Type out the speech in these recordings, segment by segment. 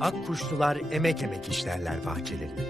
Akkuşlular emek emek işlerler bahçelerini.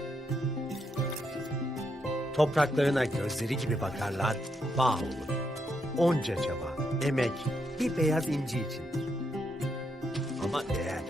Topraklarına gözleri gibi bakarlar, bağ olur. Onca çaba, emek bir beyaz inci içindir. Ama değer.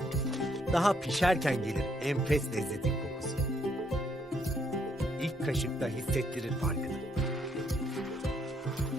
Daha pişerken gelir enfes lezzetin kokusu. İlk kaşıkta hissettirir farkını.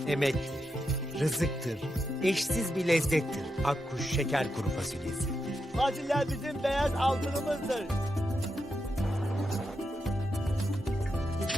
Emektir, rızıktır, eşsiz bir lezzettir akkuş şeker kuru fasulyesi. Fasulye bizim beyaz altınımızdır.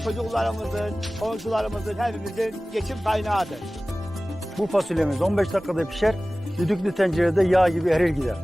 Çocuklarımızın, komşularımızın, hepimizin geçim kaynağıdır. Bu fasulyemiz 15 dakikada pişer, düdüklü tencerede yağ gibi erir gider.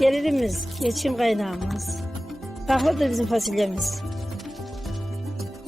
Gelirimiz, geçim kaynağımız. Farklıdır bizim fasulyemiz.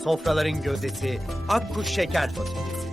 Sofraların gözdesi akkuş şeker fasulyesi.